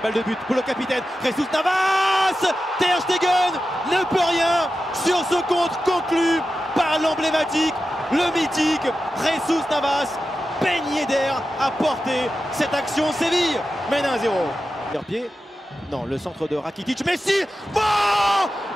balle de but pour le capitaine. Jesus Navas Ter Stegen ne peut rien sur ce compte conclu par l'emblématique, le mythique Jesus Navas. Peigné d'air a porté cette action Séville. Mène 1-0. Leur pied non, le centre de Rakitic. Messi Bon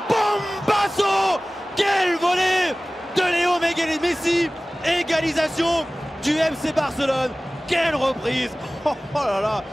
Bombasso Quel volet de Léo Miguel Messi Égalisation du FC Barcelone. Quelle reprise oh là là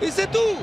et c'est tout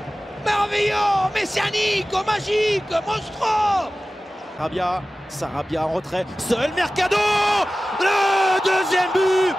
Merveilleux Messianique Magique Monstro Rabia, Sarabia en retrait, seul Mercado Le deuxième but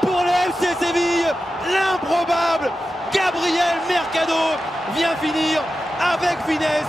pour le FC Séville, l'improbable Gabriel Mercado vient finir avec finesse.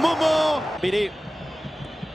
Moment. Bélé.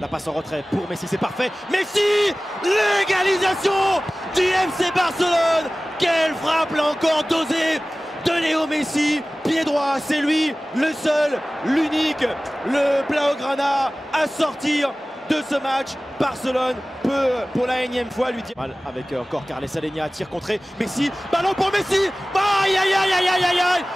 La passe en retrait pour Messi, c'est parfait. Messi L'égalisation du FC Barcelone Quelle frappe là encore dosée de Léo Messi. Pied droit, c'est lui le seul, l'unique, le Blaugrana à sortir de ce match. Barcelone peut pour la énième fois lui dire avec euh, encore Carles Alenia, tir contré. Messi, ballon pour Messi. Aïe aïe aïe aïe aïe aïe aïe.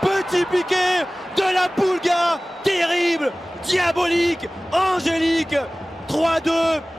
Petit piqué de la Pulga, terrible, diabolique, angélique. 3-2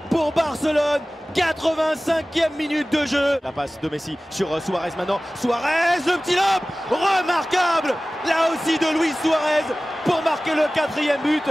pour Barcelone. 85e minute de jeu. La passe de Messi sur euh, Suarez maintenant. Suarez, le petit lob remarquable. Là aussi de Luis Suarez pour marquer le quatrième but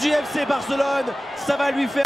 du FC Barcelone. Ça va lui faire...